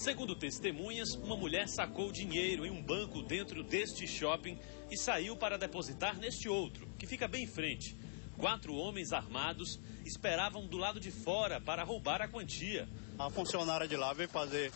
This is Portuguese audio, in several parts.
Segundo testemunhas, uma mulher sacou dinheiro em um banco dentro deste shopping e saiu para depositar neste outro, que fica bem em frente. Quatro homens armados esperavam do lado de fora para roubar a quantia. A funcionária de lá veio fazer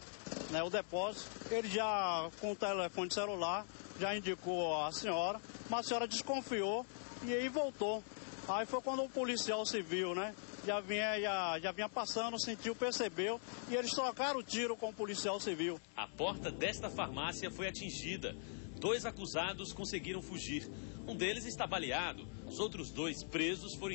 né, o depósito. Ele já, com o telefone celular, já indicou a senhora, mas a senhora desconfiou e aí voltou. Aí foi quando o policial civil, né, já vinha, já, já vinha passando, sentiu, percebeu e eles trocaram o tiro com o policial civil. A porta desta farmácia foi atingida. Dois acusados conseguiram fugir. Um deles está baleado. Os outros dois presos foram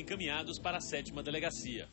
encaminhados para a sétima delegacia.